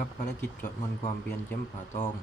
ครับภารกิจจดมนต์ความเพียรเจ้มป่าตอง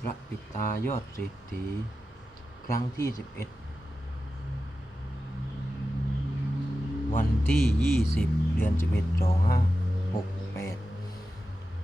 พระปิตายอดเศรษฐีครั้งที่ 11 วันที่ 20 เดือน 11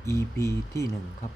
2568 EP ที่ 1 ครับ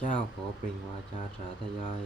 เจ้าขอเปล่งวาจาสาธยาย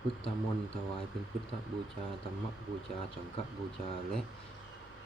พุทธมนต์ถวายเป็นพุทธบูชาธรรมบูชาสังฆบูชาและ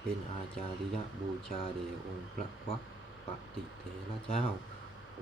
เป็นอาจาริยบูชาแด่องค์พระวักปฏิเถระเจ้า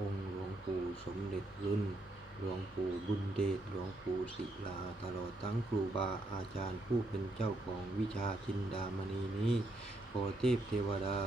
องค์หลวงปู่สมเด็จรุ่นหลวงปู่บุญเดชหลวงปู่ศิลาตลอดทั้งครูบาอาจารย์ผู้เป็นเจ้าของวิชาจินดามณีนี้ขอเทพเทวดา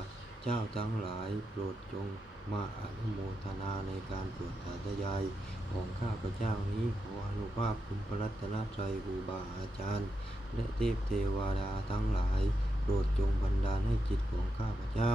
เจ้าทั้งหลายโปรดจง มาอนุโมทนาในการตรวจสาธยายของข้าพเจ้านี้ขออนุภาพคุณพระรัตนตรัยครูบาอาจารย์ และเทพเทวดาทั้งหลาย โปรดจงบันดาลให้จิตของข้าพเจ้า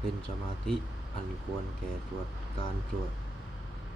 เป็นสมาธิอันควรแก่ตรวจการตรวจ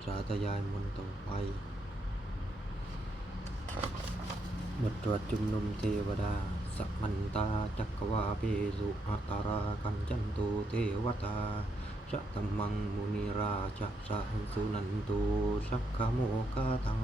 สาธยายมนต์ต่อไปบทตรวจจุมนุมเทวดาสัมมันตาจักรวาเพสุอัตารากัญจันตุเทวตา จะตัมมังมุนิราชสะสุนันตุสักขโมกาตัง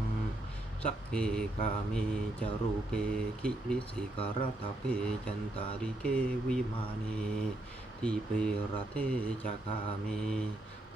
สัพเพกาเมจารูเปคิริสิการตาเพจันตาริเกวิมานีทีเปรเทจักาเม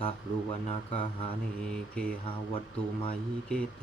ตัลุวนาคาหาเนเคหาวัตตุไมเกเต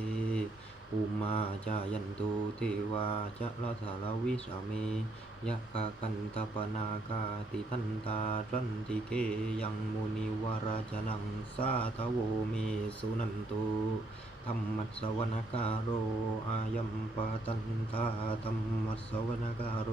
อุมาจายันตุเทวาจะละสารวิสาเมยะกากันตปนาคาติทันตาจันติเกยังมุนิวาราจนังสาทโวเมสุนันตุธรรมัสวนกาโรอายัมปะตันตาธรรมัสวนกาโร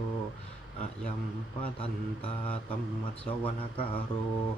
อายัมปะตันตาธรรมัสสวนกาโร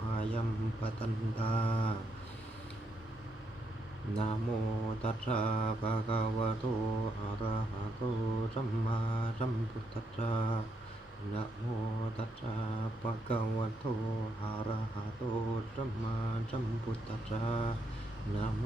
อายัมปะตันตา นะโมตัสสะภะคะวะโตอะระหะโตสัมมาสัมพุทธัสสะนะโมตัสสะภะคะวะโตอะระหะโตสัมมาสัมพุทธัสสะนะโม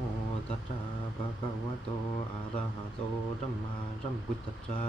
ตัสสะภะคะวะโตอะระหะโตสัมมาสัมพุทธัสสะ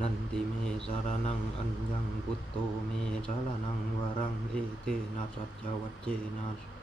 นันติเมสารนังอัญญังพุทโตเมสารนังวรังเอเตนะสัจจวัจเจนะ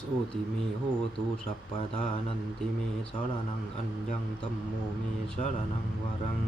สุติเมโหตุสัพพทานันติเมสารนังอัญญังตัมโมเมสารนังวรัง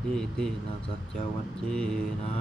เอเตนะสัจวัจเจนะ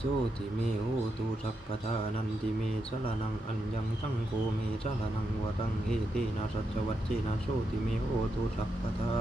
สุติเมโหตุสัพพทานันติเมสารนังอัญญังสังโฆเมสารนังวรังเอเตนะสัจวัจเจนะสุติเมโหตุสัพพทา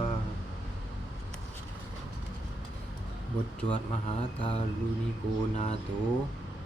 บทสวดมหาการุณิโกนาโต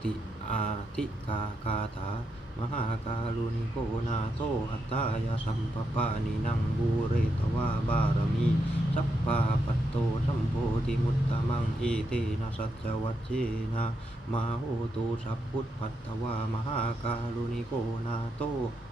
ติอาทิกาคาถามหาการุณิโกนาโตอัตตายาสัมปปานินังบูเรตวาบารมีสัพพาปัตโตสัมโพธิมุตตะมังเอเตนะสัจวัจเจนะมาโหตุสัพพุทธัตตวามหาการุณิโกนาโต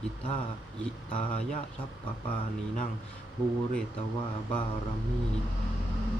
อิทาอิตายะสัพปปานินังบูเรตวาบารมี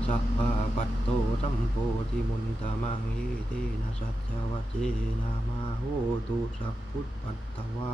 สัพพะปัตโตสัมโพธิมุนตามังเอเตนะสัจจวัจเจนะมาโหตุสัพพุทธัตถวา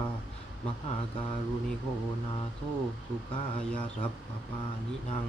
มหาการุณิโกนาโทสุขายาสัพพปานินัง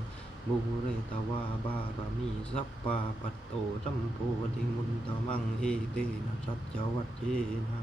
บุเรตวาบารมีสัพพะปัตโตสัมโพธิมุนตามังเอเตนะสัจจวัจเจนะ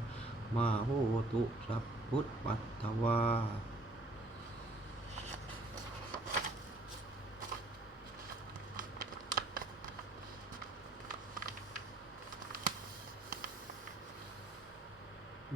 มาโหตุสัพพุทธัตถวา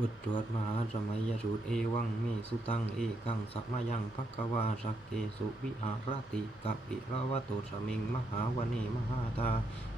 บทตรวจมหาสมัยยสูตรเอวังเมสุตังเอกังสัมมายังพักกวาสักเกสุวิหารติกัปิระวะโตสมิงมหาวเนมหาตา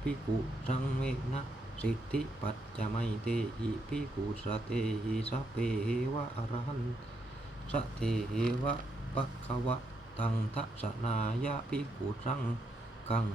ภิกุสังเวนะสิทธิปัจจไมเตหิภิกุสเตหิสัพเพเหวะอรหันสเตเหวะปักขวะตังทัสนายะภิกุสังกัง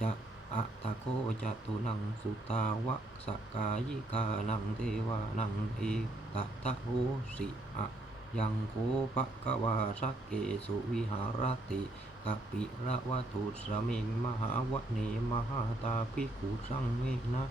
จะ อะตะโกจะตุนังสุตาวะสกายิกานังเทวานังเอตะทะโหสิอะยังโคปะกวาสักเกสุวิหารติกปิระวะตุสเมงมหาวะเนมหาตาภิกขุสังเมนะ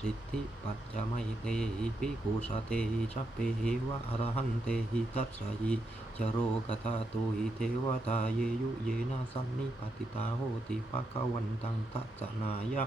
สิทธิปัจจไมเตหิภิกขุสเตหิสัพเพหิวะอรหันเตหิตัสสะหิจโรกตาตุหิเทวตาเยยุเยนะสันนิปติตาโหติภะคะวันตังทัสสนายะ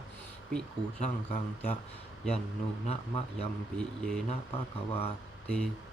ภิกขุสังฆังจะยันนุนะมะยัมปิเยนะภะคะวาเต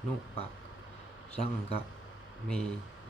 นุปะสังกะเม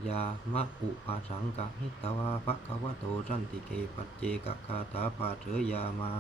ยามะอุปาสังกะหิตวาภะคะวะโตสันติเกปัจเจกคาถาปาเสยยามา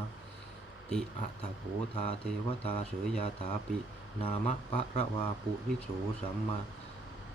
ติอัตถโขทาเทวตาเสยยาถาปิ นามะปะระวาปุริโสสัมมา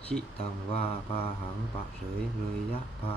ชิตังวาปาหังปะเสยเลยยะปา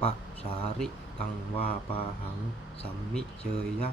ปะสาริตังวาปาหังสัมมิเชยยะ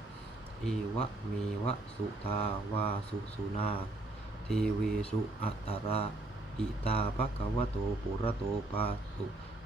เอวะเมวะสุทาวาสุสุนาเทเวสุอัตตระอิตาภะคะวโตปุระโตปาสุ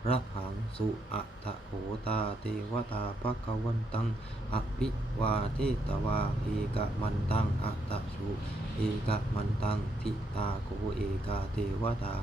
ระหังสุอัตโหตาเทวตาภะควันตังอภิวาเทตวาเอกมันตังอัตสุเอกมันตังทิตาโกเอกาเทวตา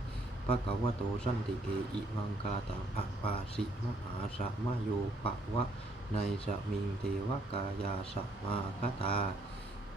ภะควโตสันติเกอิมังกาตังอปาสิมหาสะมโยปะวะในสมิงเทวกายาสมาคตา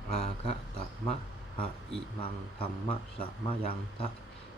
อาคะตมะหะอิมังธรรมะสะมยังทะ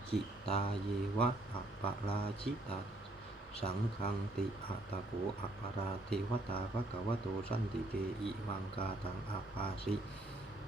ขิตาเยวะอะปะราชิตา สังฆังติอะตโกอะปราเทวตาภะคะวโตสันติเกอิมังกาตังอะปาสิ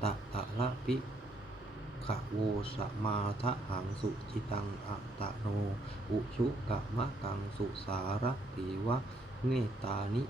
ตะตะละปิขะโวสมาทะหังสุจิตังอะตโน อุชุกะมะกังสุสาระปีวะเนตานิ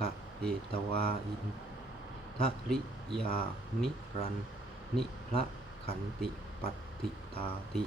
กะเอตวาอินทริยานิรันนิละขันติปัตติตาติ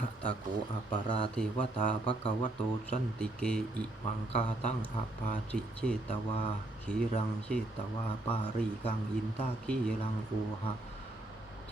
อัตะโกอปาราเทวตาภคะวโตสันติเกอิมังคาตังอะปาจิเชตวาขีรังเชตวาปาริกังอินทาคีรังโอหะ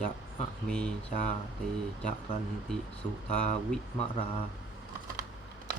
จะมะเมชาเตจะรันติสุทาวิมรา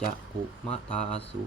จะกุมะตาสุ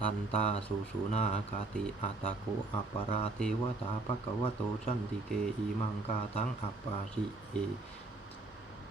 ทันตาสุสุนาคาติอัตโกอปาราเทวตาภคะวโตสันติเกอิมังคาตังอะปาจิเอ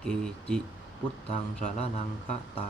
เกจิ พุทธังสารนังคะตา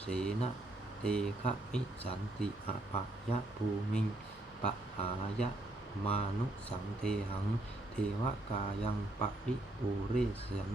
เสนะเตคะมิสันติอะปะยะภูมิงปะหายะมานุสังเทหัง เทวกายังปะริปูเรสัน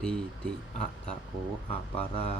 ตีติอะตโกอะปารา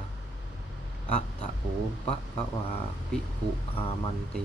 อะตโกปะปะวาปิกุอามันเต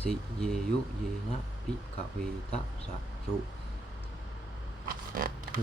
สิเยยุเยนะปิกเวทะสัสสุ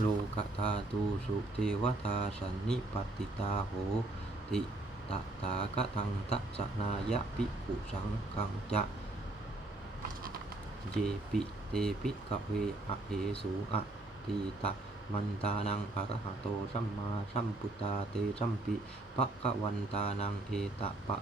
โลกธาตูสุเทวตาสันนิปติตาโหติตะตากะทังทัสนายะปิกุสังคังจะเยปิเตปิกะเวอะเอสูอะตีตะมันตานังอะระหะโตสัมมาสัมพุทธาเตสัมปิภะคะวันตานังเอตะปะ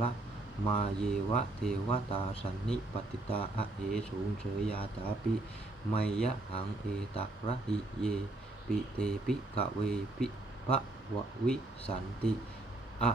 ละมาเยวะเทวตาสันนิปติตาอะเอสูงเสยยาตาปิ ไมยะหังเอตักระหิเย ปิเตปิกะเวปิภะวะวิสันติอะ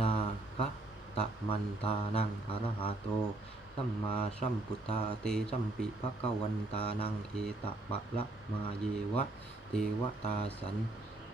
นาคะตะมันตานังอะระหะโต สัมมาสัมพุทธาเตสัมปิภะคะวันตานังเอตะปะละมาเยวะ เทวตาสัน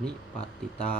นิปติตา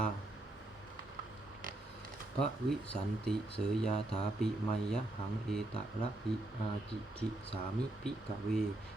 ะวิสันติเสยยาถาปิไมยะหังเอตะระหิอาจิกิสามิปิกะเว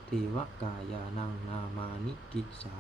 เทวกายานังนามานิกิสา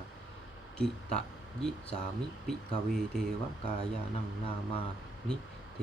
กิตะยิสามิปิกะเวเทวกายานังนามานิเท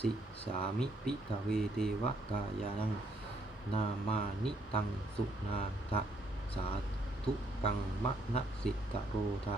สิสามิปิกะเวเทวกายานังนามานิตังสุนาทะสาธุกังมะนะสิกะโรทะ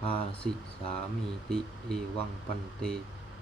ภาสิสามีติเอวังปันเต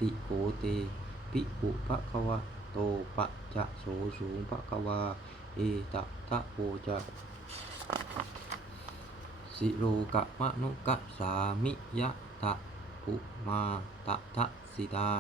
ติโกเตปิปุภะคะวะโตปะจะโสสูงภะคะวาเอตะทะโวจะสิโลกะมะนุกะสามิยะตะปุมาตะทะสิตา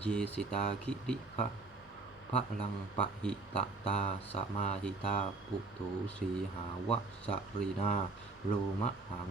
เยสิตาคิริคะพระลังปะหิตะตาสมาหิตาปุตุสีหาวะสรีนาโลมะหัง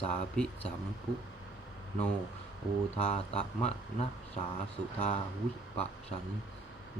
สาภิสัมปุโน โอทาตะมะนะสาสุทาวิปะสัน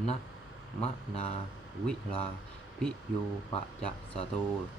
นะมะนาวิลาพิโยปะจะสะโต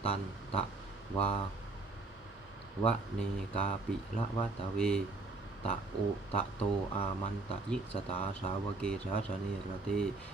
ตันตะวาวะเนกาปิละวะตะเวตะโอตะโตอามันตะยิสตาสาวเกสาสเนระเต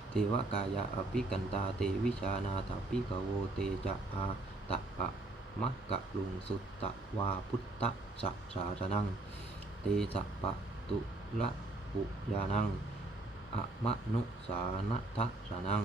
เทวกายะอภิกันตาเตวิชานาตปิกโวเตจะอาตะปะมะกะลุงสุตตะวาพุทธะสะสาสนัง เตจะปะตุละปุยานังอะมะนุสานะทะสนัง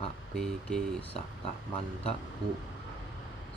อะเปเกสะตะมันทะอุ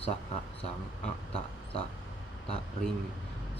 สะอะสังอะตะสะตะริง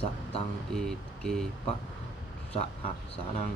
สะตังเอเกปะสะอะสานัง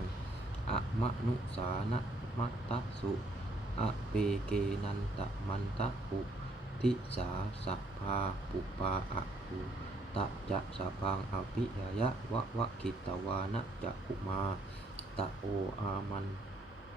อะมะนุสานะมะตะสุอะเปเกนันตะมันตะอุทิสาสัพาปุปาอะอุ ตะจะสะพังอภิยยะวะวะกิตวานะจะกุมาตะโออามัน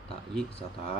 ตะยิสถา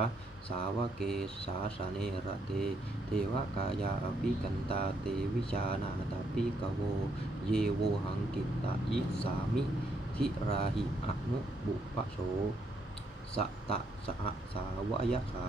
สาวเกสาสเนระเตเทวกายาอภิกันตาเตวิชานาตปิกโว เยโวหังกิตตยิสามิ ทิราหิอนุบุปโสสะตะสะอะสาวยะขา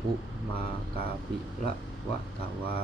ภุมากาปิละวะตาวา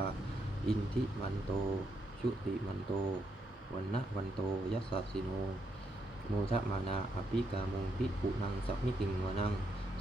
อินทิมันโต ชุติมันโตวันนะวันโตยัสสะสิโน โมทะมานาอภิกามงพิปุนังสัมมิติงวนัง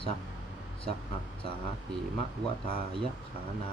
สัสะหัสสาหิมะวะตายะขานา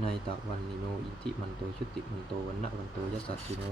ในตะวันนิโน อิทิมันโตชุติมันโตวันนะวันโตยัสสะสิโน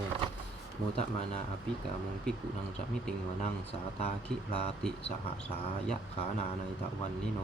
โมทะมานาอภิกามงพิกุนังสัมมิติงวนังสาตาคิลาติสหสายะขานาในตะวันนิโน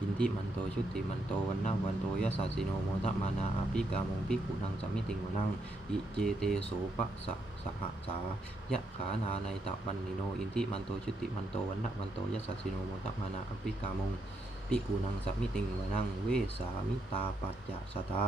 อินทิมันโตชุติมันโตวันนะวันโตยัสสสิโนโมทะมานาอภิกามงพิกุนังสัมมิติงวนังอิเจเตโสปะสะสหสายะขานาในตะวันนิโน อินทิมันโตชุติมันโตวันนะวันโตยัสสสิโนโมทะมานาอภิกามง พิกุนังสัมมิติงวนังเวสามิตาปัจจะสตา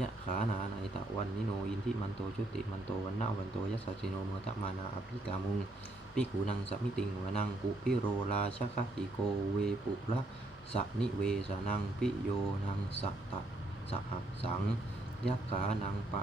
ยะขานาในตะวันนิโนอินทิมันโตชุติมันโตวันนะวันโตยัสสิโนโมทะมานาอภิกามุงพิกุนังสัมมิติงวนังกุพิโรราชคะหิโกเวปุระสะนิเวสนังปิโยนังสัตตะสหสังยักขานังปะ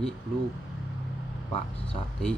ยิลูปัสติ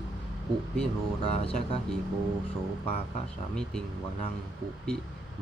ปุปิโรราชคะหิโกโสปาคะสามิติงวนังปุปิ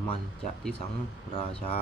มันจะทิสังราชา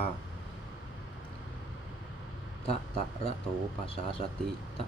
ทะตะระโตปัสสาสติทะ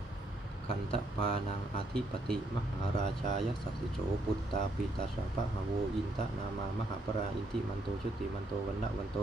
คันทะปานังอธิปติมหาราชายสัสสิโสปุตตาปิตาสะพะหะโวอินทะนามามหาปราอินทิมันโตชุติมันโตวันนะวันโต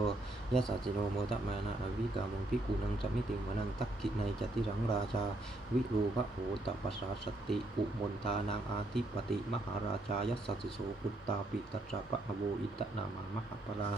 ยัสสิโนโมทะมานะอวิกามงพิกุนังจะมิติวนังตักขิในจติรังราชา วิรูปะโหตปัสสาสติอุมนทานังอาทิปติมหาราชายัสสิโสปุตตาปิตาสะพะหะโวอินทะนามามหาปรา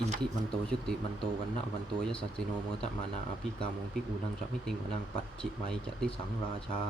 อินทิมันโตชุติมันโตวันนะวันโตยสสสสิโนโมตะมานาอภิกามงพิกุนังสัมมิติงวนังปัจจิไมจติสังราชา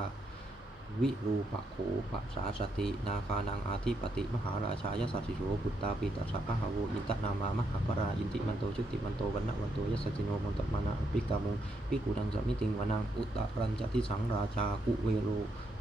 วิรูปะโขปะสาสติ นาคานังอาทิปติมหาราชายสัสสิโสปุตตาปิตาสัพะหาโวอินตะนามามหาปราอินทิมันโตชุติมันโตวันนะวันโตยสสสสิโนโมตะมานาอภิกามงพิกุนังสัมมิติงวนังอุตตรัญจติสังราชากุเวโร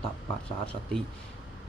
ตัปปะสาสติ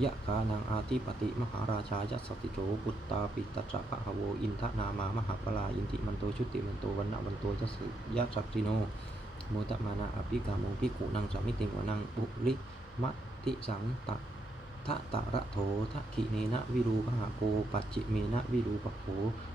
ยะกานังอาทิปติมหาราชายัสสติโจปุตตาปิตัสสะพะหโวอินทนามามหาปลาอินทิมันโตชุติมันโตวันนะวันโตยัสสยะสักติโนโมตะมานาอภิกามงพิกุนังสามิติงวนังอุริมะติสังตะทะตะระโถทะขิเนนะวิรูปหะโกปัจจิเมนะวิรูปโข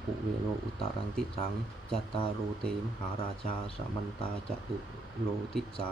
กุเวโรอุตตรังติสังจัตตาโรเตมหาราชาสมันตาจตุโลติสา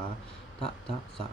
ทะทะสะ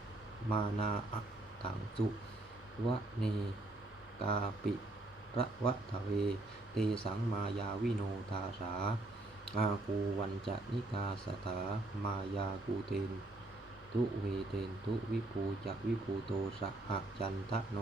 มานาอักถังสุ วะเนกาปิระวะทะเวเตสังมายาวิโนทาสาอากูวันจะนิกาสถามายากูเตนทุเวเตนทุวิภูจะวิภูโตสหจันทะโน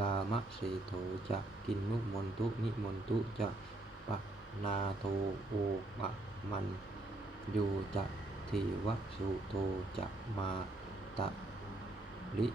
กามะเสโทจะกินนุมนตุนิมนตุจะปะนาโทโอปะมันโยจะเทวสุโตจะมาตะลิ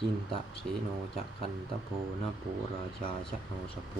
จินตะเสโนจะคันตะโพนะโพราชาชะโนสโพ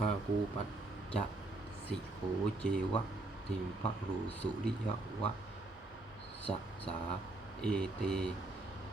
อากูปัจจะสิโขเจวะติมพะรูสุริยวะสัสาเอเต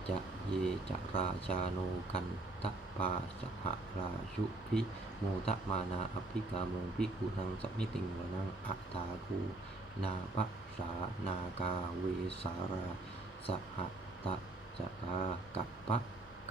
จะเยจะราชาโนกันตะปาสหราชุพิโมทะมานาอภิกามงพิกุนังสมิติงวนังอัตตาคูนาปะสานากาเวสาราสหตะ จะตากัปปะ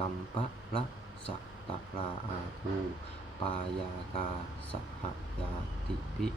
กัมปะละสัตตราอาคูปายากาสหยาติปิ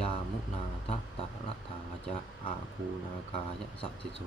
ยามุนาทะตะระธาจะอาคูนากายะสัจจิโส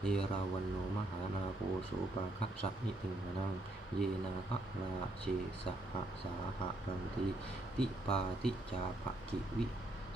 เอราวันโนมหานาโคโสปะคะสัมิติงนัง เยนาภะราเชสหสาหะรันติติปาติจาภกิวิ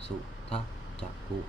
สุทัจักกุ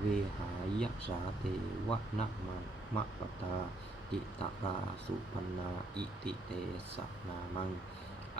เวหายะสาเทวะนะมะมะปตา ติตราสุปันนาอิติเตสะนามัง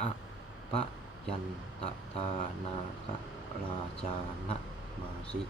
อะปะยันตะทานาคะราชานะมาสิ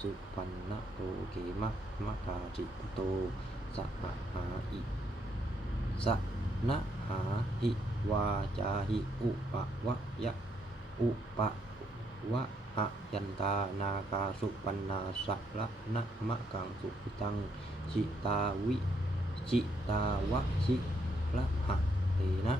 สุปันนะโตเกมะมะกาจิโตสะหะหาอิสะนะหาหิวาจาหิอุปะวะยะอุปะวะหะยันตานาคาสุปันนาสัละนะมะกังสุปิตังจิตาวิ จิตาวะชิละหะเตนะ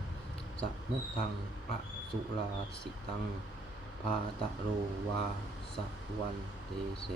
สัมุทังอะสุราสิตังพาตะโรวาสวันเตเส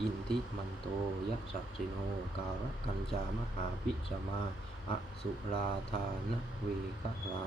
อินทิมันโตยะสัจิโนการกัญจามหาปิสมาอสุราธานเวกลา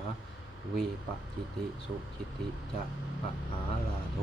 เวปะจิติสุจิติจะปะหาลาโท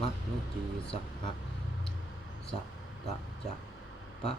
มะนุจีสัหะสัตตะจะปะ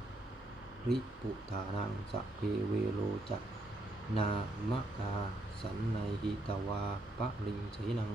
ริปุธานังสัพเพเวโรจะนามะกาสันในหิตวาปะลิงเสนัง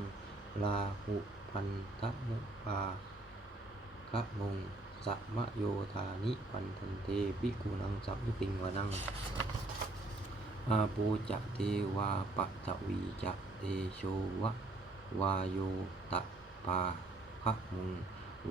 ลาหุพันทะมุปาคะมงสัมโยธานิปันทันเตปิกุนังสัมมิติงวนังอาปูจะเทวาปัตวีจะเตโชวะวาโยตะปาภะมุง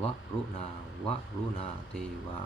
วะรุณาวะรุณาเทวา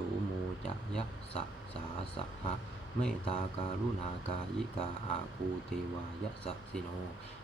สูโมจะยะสะสาสะหะเมตตาการุณากายิกาอาคูเทวายะสัสสิโน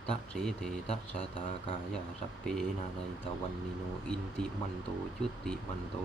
ตัเสเทตัสตากายาสัพเพนานัยตวันนิโนอินติมันโตจุติมันโต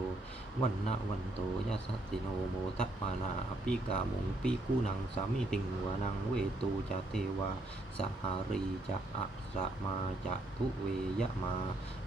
วันนะวันโตยะสัสสิโนโมทัปมานาอภิกามงปิกูนังสามิติงวานังเวตูจะเทวาสหารีจะอัสมาจะทุเวยะมา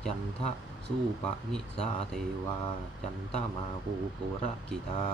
จันทะสุปะนิสาเทวา จันทมาภูโกระกิตา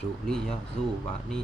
สุริยสุปะนิ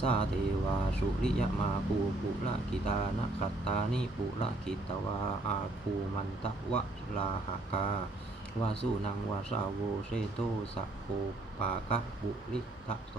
สาเทวาสุริยมาภูปุระกิตานะขัตตานิปุระกิตวาอาคูมันตะวะลาหกาวาสุนังวาสาโวเชโตสะโคปาคะบุริตะโต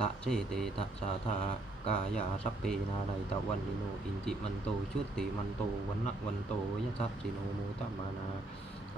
ตะเจเตตะสาธากายาสัพเพนาไนตะวันนิโนอินติมันโตชุติมันโตวันนะวันโตยะสัสสิโนโมตมานา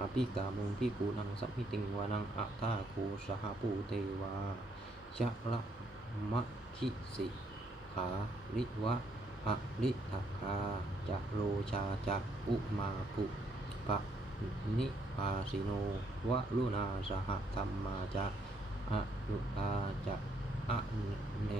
อภิกามุงพิกูนังสัพพิติงวานังอัตตาคูสหปูเทวาจะละมะ คิสิขาริวะอะริตคาจะโลชาจะอุมาปุปะนิพาสิโนวะลุนาสหธรรมาจะอะยุตาจะอะเน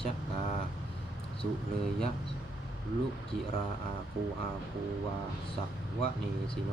ชกาสุเลยะลุจิราอาคูอาคูวาสักวะเนสิโน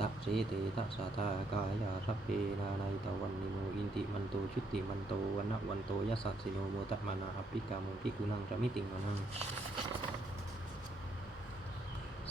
ตัเสเตตัสสะทากายาสัพเพนานัยตวันนิโนอินติมันโตชุติมันโตวันนะวันโตยัสสสิโนโมตะมานาอภิกามุพิกุนังจะมิติงวนัง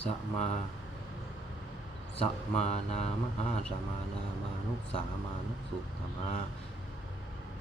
สมาสมานามหาสมานามานุสามานุสุธรรมา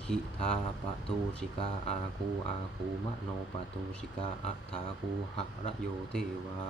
ทิทาปะตูสิกาอาคูอาคูมะโนปะตูสิกาอัฏฐาคูหะระโยเทวา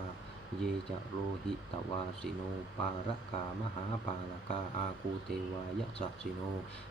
เยจะโรหิตวาสิโน ปารกามหาปาลกาอาคูเทวายะสัสิโน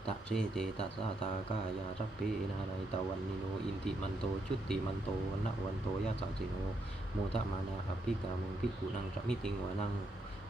ตะเจเตตัสสะตากายาสัพเพนานัยตวันนิโน อินติมันโตชุติมันโตวันวันโตยะสัสิโนโมทะมานาอภิกามุงพิกุนังจะมิติงวานัง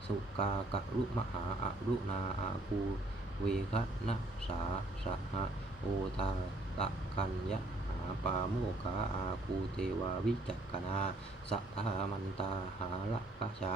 สุกากะรุมหาอารุนาอาคูเวคะนะสาสหะโอทาตะกัญญะหา ปาโมกาอาคูเทวาวิจักกนาสัทธามันตาหาละกชา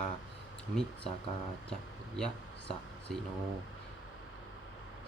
มิสกาจักยะสัสิโน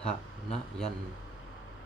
ทะนะยัน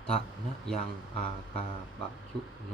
ทะนะยังอาคาปะชุโน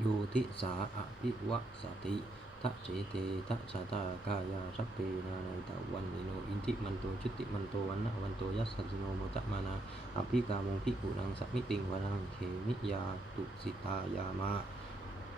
โยติสาอภิวะสติ ทะเสเตทะสะตากายาสัพเพนานัยตะวันนิโนอินทิมันโตชุติมันโตวันนะวันโตยัสสะสิโนโมตะมานาอภิกามงพิกุนังสัมมิติงวานังเขมิยาตุสิตายามา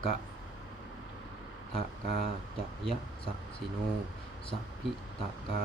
กะทะกาจะยะสัสิโนสัพพิตะกา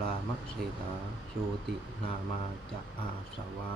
ลามะเสตาโชตินามาจะอาสวา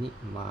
นิมา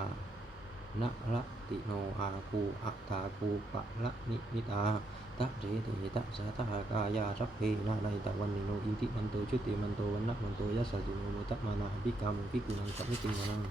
นะละติโนอาคูอัตตาคูปะละนิมิตา ตะเรเตตะสาตหากายาสัพเพนาในตะวันนิโนอิทิมันโตชุติมันโตวันนะมันโตยัสสะสุโนโมตะมานาภิกามุภิกุนังสัมมิติงวนัง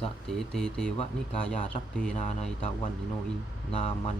สะเตเตเตวะนิกายาสัพเพนาในตะวันนิโนอินามัน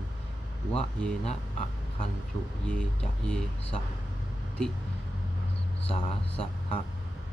วะเยนะอะคันจุเยจะเยสัติสาสะหะ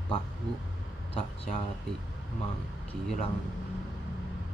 ปะวุทะชาติมังคีรัง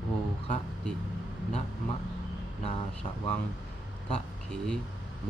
โอคตินะมะนาสวัง เขโม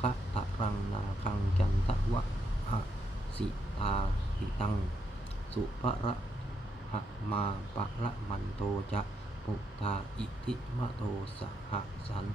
คะตะรังนาคังจันทะวะอะสิตาติตัง สุภระหะมาปะละมันโตจะปุตาอิทิมะโตสหสัน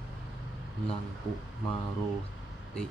นังปุมาโรติ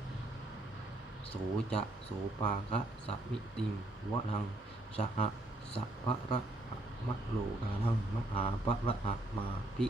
โสจะโสปาคะสมิติงวะนังสหสัพะระหะมะโลกานังมหาปะระหะมาปิ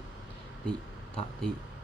ติทะติ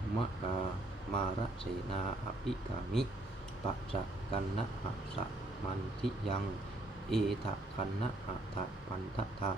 าลิโตปาลิวาลิโตเตจะระสินเทเทเวสัพพะระหะมะกามาระเสนาอภิกามิปัจจกันนะหะสะมันทิยังเอทะคันนะหะทะปันทะทะ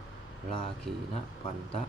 ลาเขนะปันทะ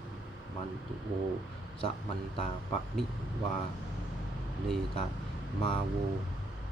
มันตุโวสะมันตาปะนิวาเลตะมาโว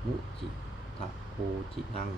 มุจิทะโคจินัง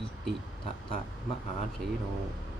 อิติทะทะมหาเสโน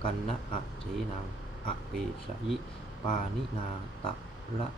กันนะอะเสนังอะเปสยิปานินาตะละ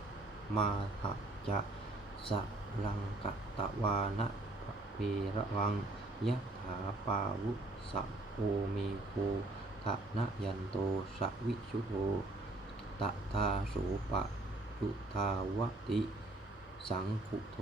มาหะ จะสะลังกะตะวานะเประวังยะถาปาวุสะโอเมโคทะนะยันโตสะวิชุโตตะทาโสปะยุทาวติ สังคุโท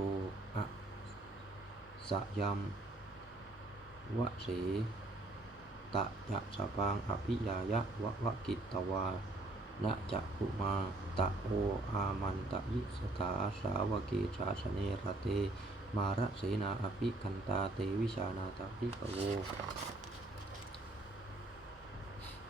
อะสะยมวะเสตะจะสะปังอภิยายะวะวะกิตตวา นะจะกุมาตะโออามันตะยิสถาสาวเกชาสเนรเต มาระเสนาอภิคันตาเตวิชานาตาภิกโว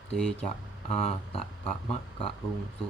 เตจะอาตะปะมะกะรุงสุ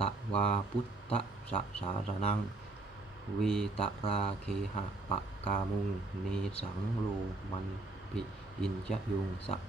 ตะวาพุทธะสะสารนังเวตราเคหะปะกามุงเนสังโลมันปิอินจะยุงสัพ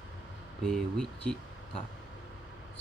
เพวิจิตะ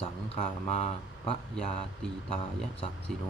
สังขามาปะยาตีตายะสัสสิโน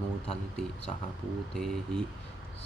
มูทันติสหภูเตหิ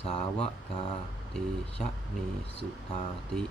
สาวกาเตชะเนสุตาติ